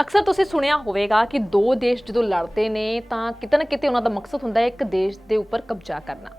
ਅਕਸਰ ਤੁਸੀਂ ਸੁਣਿਆ ਹੋਵੇਗਾ ਕਿ ਦੋ ਦੇਸ਼ ਜਦੋਂ ਲੜਦੇ ਨੇ ਤਾਂ ਕਿਤੇ ਨਾ ਕਿਤੇ ਉਹਨਾਂ ਦਾ ਮਕਸਦ ਹੁੰਦਾ ਹੈ ਇੱਕ ਦੇਸ਼ ਦੇ ਉੱਪਰ ਕਬਜ਼ਾ ਕਰਨਾ।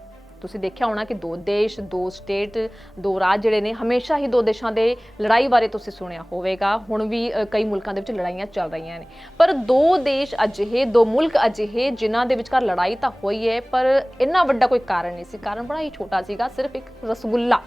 ਤੁਸੀਂ ਦੇਖਿਆ ਹੋਣਾ ਕਿ ਦੋ ਦੇਸ਼, ਦੋ ਸਟੇਟ ਦੋ ਰਾਜ ਜਿਹੜੇ ਨੇ, ਹਮੇਸ਼ਾ ਹੀ ਦੋ ਦੇਸ਼ਾਂ ਦੇ ਲੜਾਈ ਬਾਰੇ ਤੁਸੀਂ ਸੁਣਿਆ ਹੋਵੇਗਾ। ਹੁਣ ਵੀ ਕਈ ਮੁਲਕਾਂ ਦੇ ਵਿੱਚ ਲੜਾਈਆਂ ਚੱਲ ਰਹੀਆਂ ਨੇ। ਪਰ ਦੋ ਦੇਸ਼ ਅਜਿਹੇ, ਦੋ ਮੁਲਕ ਅਜਿਹੇ ਜਿਨ੍ਹਾਂ ਦੇ ਵਿਚਕਾਰ ਲੜਾਈ ਤਾਂ ਹੋਈ ਹੈ, ਪਰ ਇੰਨਾ ਵੱਡਾ ਕੋਈ ਕਾਰਨ ਨਹੀਂ ਸੀ। ਕਾਰਨ ਬੜਾ ਹੀ ਛੋਟਾ ਸੀਗਾ, ਸਿਰਫ ਇੱਕ ਰਸਗੁੱਲਾ।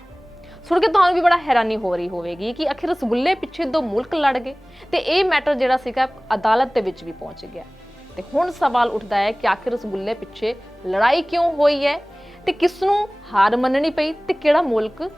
ਸੁਣ ਕੇ ਤੁਹਾਨੂੰ ਵੀ ਬੜਾ ਹੈਰਾਨੀ ਹੋ ਰਹੀ ਹੋਵੇਗੀ ਕਿ ਆਖਿਰ ਰਸਗੁੱਲੇ ਪਿੱਛੇ ਦੋ ਮੁਲਕ ਲੜ ਗਏ ਤੇ ਇਹ ਮੈਟਰ ਜਿਹੜਾ ਸੀਗਾ ਅਦਾਲਤ ਦੇ ਵਿੱਚ ਵੀ ਪਹੁੰਚ ਗਿਆ। ਤੇ ਹੁਣ ਸਵਾਲ ਉੱਠਦਾ ਹੈ ਕਿ ਆਖਿਰ ਰਸਗੁੱਲੇ ਪਿੱਛੇ ਲੜਾਈ ਕਿਉਂ ਹੋਈ ਹੈ ਤੇ ਕਿਸ ਨੂੰ ਹਾਰ ਮੰਨਣੀ ਪਈ ਤੇ ਕਿਹੜਾ ਮੁਲਕ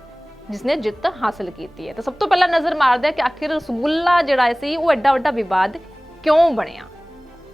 ਜਿਸਨੇ ਜਿੱਤ ਹਾਸਲ ਕੀਤੀ ਹੈ। ਤਾਂ ਸਭ ਤੋਂ ਪਹਿਲਾਂ ਨਜ਼ਰ ਮਾਰਦੇ ਆ ਕਿ ਆਖਿਰ ਰਸਗੁੱਲਾ ਜਿਹੜਾ ਸੀ ਉਹ ਐਡਾ ਵੱਡਾ ਵਿਵਾਦ ਕਿਉਂ ਬਣਿਆ?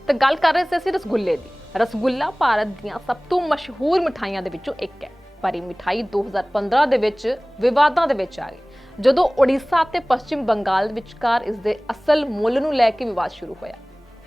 ਤਾਂ ਗੱਲ ਕਰ ਰਹੇ ਸੀ ਅਸੀਂ ਰਸਗੁੱਲੇ ਦੀ। ਰਸਗੁੱਲਾ ਭਾਰਤ ਦੀਆਂ ਸਭ ਤੋਂ ਮਸ਼ਹੂਰ ਮਿਠਾਈਆਂ ਦੇ ਵਿੱਚੋਂ ਇੱਕ ਹੈ। ਪਰ ਇਹ ਮਿਠਾਈ 2015 ਦੇ ਵਿੱਚ ਵਿਵਾਦਾਂ ਦੇ ਵਿੱਚ ਆ ਗਈ। ਜਦੋਂ ਓਡੀਸ਼ਾ ਤੇ ਪੱਛਮ ਬੰਗਾਲ ਵਿਚਕਾਰ ਇਸ ਦੇ ਅਸਲ ਮੁੱਲ ਨੂੰ ਲੈ ਕੇ ਵਿਵਾਦ ਸ਼ੁਰੂ ਹੋਇਆ।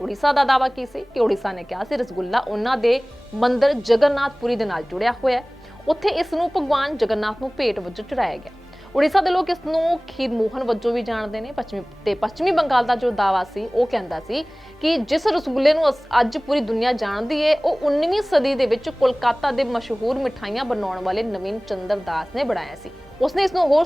ਓਡੀਸ਼ਾ ਦਾ ਦਾਅਵਾ ਕੀ ਸੀ? ਕਿ ਓਡੀਸ਼ਾ ਨੇ ਕਿਹਾ ਸੀ ਰਸਗੁੱਲਾ ਉਹਨਾਂ ਦੇ ਮੰਦਿਰ ਜਗਨਨਾਥਪੁਰੀ ਦੇ ਨਾਲ ਜੁੜਿਆ ਹੋਇਆ ਹੈ। ਉੱਥੇ ਇਸ ਨੂੰ ਭਗਵਾਨ ਜਗਨਨਾਥ ਨੂੰ ਭੇਟ ਵਜੋਂ ਚੜਾਇਆ ਗਿਆ। ਉੜੀਸਾ ਦੇ ਲੋਕ ਇਸ ਨੂੰ ਖੀਰ ਮੋਹਨ ਵਜੋਂ ਵੀ ਜਾਣਦੇ ਨੇ। ਪੱਛਮੀ ਤੇ ਪੱਛਮੀ ਬੰਗਾਲ ਦਾ ਜੋ ਦਾਵਾ ਸੀ, ਉਹ ਕਹਿੰਦਾ ਸੀ ਕਿ ਜਿਸ ਰਸਗੁੱਲੇ ਨੂੰ ਅਸ- ਅੱਜ ਪੂਰੀ ਦੁਨੀਆ ਜਾਣਦੀ ਹੈ ਉਹ 19ਵੀਂ ਸਦੀ ਦੇ ਵਿੱਚ ਕੋਲਕਾਤਾ ਦੇ ਮਸ਼ਹੂਰ ਮਿਠਾਈਆਂ ਬਣਾਉਣ ਵਾਲੇ ਨਵੀਨ ਚੰਦਰ ਦਾਸ ਨੇ ਬਣਾਇਆ ਸੀ। ਉਸਨੇ ਇਸ ਨੂੰ ਹੋਰ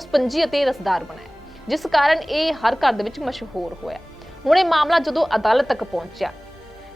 ਸਪੰਜੀ ਅਤੇ ਰਸਦਾਰ ਬਣਾਇਆ, ਜਿਸ ਕਾਰਨ ਇਹ ਹਰ ਘਰ ਦੇ ਵਿੱਚ ਮਸ਼ਹੂਰ ਹੋਇਆ। ਹੁਣ ਇਹ ਮਾਮਲਾ ਜਦੋਂ ਅਦਾਲਤ ਤੱਕ ਪਹੁੰਚਿਆ,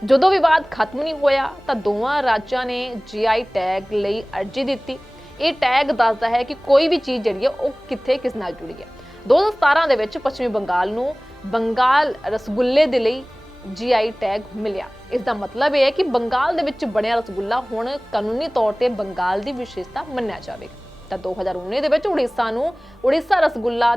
ਜਦੋਂ ਵਿਵਾਦ ਖਤਮ ਨਹੀਂ ਹੋਇਆ, ਤਾਂ ਦੋਵਾਂ ਰਾਜਾਂ ਨੇ ਜੀਆਈ ਟੈਗ ਲਈ ਅਰਜ਼ੀ ਦਿੱਤੀ। ਇਹ ਟੈਗ ਦੱਸਦਾ ਹੈ ਕਿ ਕੋਈ ਵੀ ਚੀਜ਼ ਜਿਹੜੀ ਹੈ ਉਹ ਕਿੱਥੇ ਕਿਸ ਨਾਲ ਜੁੜੀ ਹੈ। 2017 ਦੇ ਵਿੱਚ ਪੱਛਮੀ ਬੰਗਾਲ ਨੂੰ ਬੰਗਾਲ ਰਸਗੁੱਲੇ ਦੇ ਲਈ ਜੀਆਈ ਟੈਗ ਮਿਲਿਆ। ਇਸ ਦਾ ਮਤਲਬ ਇਹ ਹੈ ਕਿ ਬੰਗਾਲ ਦੇ ਵਿੱਚ ਬਣਿਆ ਰਸਗੁੱਲਾ ਹੁਣ ਕਾਨੂੰਨੀ ਤੌਰ ਤੇ ਬੰਗਾਲ ਦੀ ਵਿਸ਼ੇਸ਼ਤਾ ਮੰਨਿਆ ਜਾਵੇਗਾ। ਤਾਂ 2019 ਦੇ ਵਿੱਚ ਉੜੀਸਾ ਨੂੰ ਉੜੀਸਾ ਰਸਗੁੱਲਾ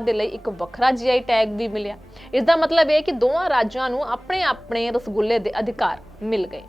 ਦੇ ਲਈ ਇੱਕ ਵੱਖਰਾ ਜੀਆਈ ਟੈਗ ਵੀ ਮਿਲਿਆ। ਇਸ ਦਾ ਮਤਲਬ ਇਹ ਹੈ ਕਿ ਦੋਵਾਂ ਰਾਜਾਂ ਨੂੰ ਆਪਣੇ ਆਪਣੇ ਰਸਗੁੱਲੇ ਦੇ ਅਧਿਕਾਰ ਮਿਲ ਗਏ।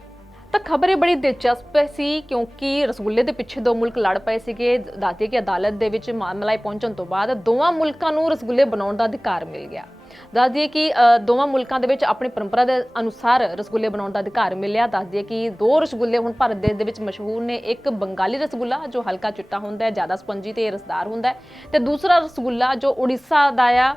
ਤਾਂ ਖਬਰ ਇਹ ਬੜੀ ਦਿਲਚਸਪ ਸੀ ਕਿਉਂਕਿ ਰਸਗੁੱਲੇ ਦੇ ਪਿੱਛੇ ਦੋ ਮੁਲਕ ਲੜ ਪਏ ਸੀਗੇ। ਦਾਤੇ ਕਿ ਅਦਾਲਤ ਦੇ ਵਿੱਚ ਮਾਮਲਾ ਪਹੁੰਚਣ ਤੋਂ ਬਾਅਦ ਦੋਵਾਂ ਮੁਲਕਾਂ ਨੂੰ ਰਸਗੁੱਲੇ ਬਣਾਉਣ ਦਾ ਅਧਿਕਾਰ ਮਿਲ ਗਿਆ। ਦੱਸ ਦਈਏ ਕਿ ਦੋਵਾਂ ਮੁਲਕਾਂ ਦੇ ਵਿੱਚ ਆਪਣੀ ਪਰੰਪਰਾ ਦੇ ਅਨੁਸਾਰ ਰਸਗੁੱਲੇ ਬਣਾਉਣ ਦਾ ਅਧਿਕਾਰ ਮਿਲਿਆ। ਦੱਸ ਦਈਏ ਕਿ ਦੋ ਰਸਗੁੱਲੇ ਹੁਣ ਭਾਰਤ ਦੇਸ਼ ਦੇ ਵਿੱਚ ਮਸ਼ਹੂਰ ਨੇ, ਇੱਕ ਬੰਗਾਲੀ ਰਸਗੁੱਲਾ ਜੋ ਹਲਕਾ ਚਿੱਟਾ ਹੁੰਦਾ ਹੈ, ਜ਼ਿਆਦਾ ਸਪੰਜੀ ਤੇ ਰਸਦਾਰ ਹੁੰਦਾ ਹੈ ਤੇ ਦੂਸਰਾ ਰਸਗੁੱਲਾ ਜੋ ਉੜੀਸਾ ਦਾ ਆ।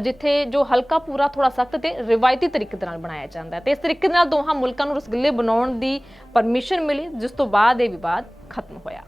ਜਿੱਥੇ ਜੋ ਹਲਕਾ ਪੂਰਾ ਥੋੜਾ ਸਖਤ ਤੇ ਰਿਵਾਇਤੀ ਤਰੀਕੇ ਦੇ ਨਾਲ ਬਣਾਇਆ ਜਾਂਦਾ ਹੈ। ਤੇ ਇਸ ਤਰੀਕੇ ਨਾਲ ਦੋਹਾਂ ਮੁਲਕਾਂ ਨੂੰ ਰਸਗੁੱਲੇ ਬਣਾਉਣ ਦੀ ਪਰਮਿਸ਼ਨ ਮਿਲੀ, ਜਿਸ ਤੋਂ ਬਾਅਦ ਇਹ ਵਿਵਾਦ ਖਤਮ ਹੋਇਆ।